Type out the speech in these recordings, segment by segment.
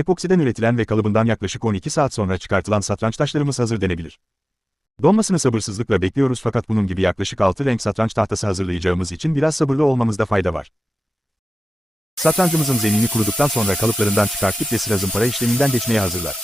Epoksiden üretilen ve kalıbından yaklaşık 12 saat sonra çıkartılan satranç taşlarımız hazır denebilir. Donmasını sabırsızlıkla bekliyoruz fakat bunun gibi yaklaşık 6 renk satranç tahtası hazırlayacağımız için biraz sabırlı olmamızda fayda var. Satrancımızın zemini kuruduktan sonra kalıplarından çıkarttık ve sıra zımpara işleminden geçmeye hazırlar.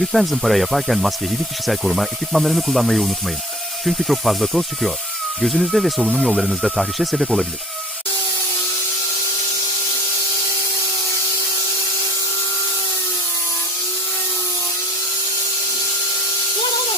Lütfen zımpara yaparken maskeli ve kişisel koruma ekipmanlarını kullanmayı unutmayın. Çünkü çok fazla toz çıkıyor. Gözünüzde ve solunum yollarınızda tahrişe sebep olabilir.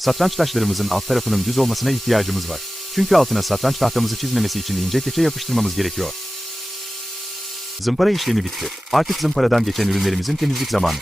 Satranç taşlarımızın alt tarafının düz olmasına ihtiyacımız var. Çünkü altına satranç tahtamızı çizmemesi için ince keçe yapıştırmamız gerekiyor. Zımpara işlemi bitti. Artık zımparadan geçen ürünlerimizin temizlik zamanı.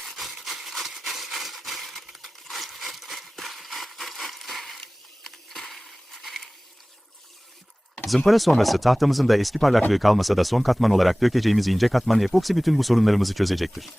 Zımpara sonrası tahtamızın da eski parlaklığı kalmasa da son katman olarak dökeceğimiz ince katman epoksi bütün bu sorunlarımızı çözecektir.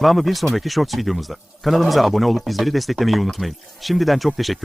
Var mı bir sonraki Shorts videomuzda? Kanalımıza abone olup bizleri desteklemeyi unutmayın. Şimdiden çok teşekkürler.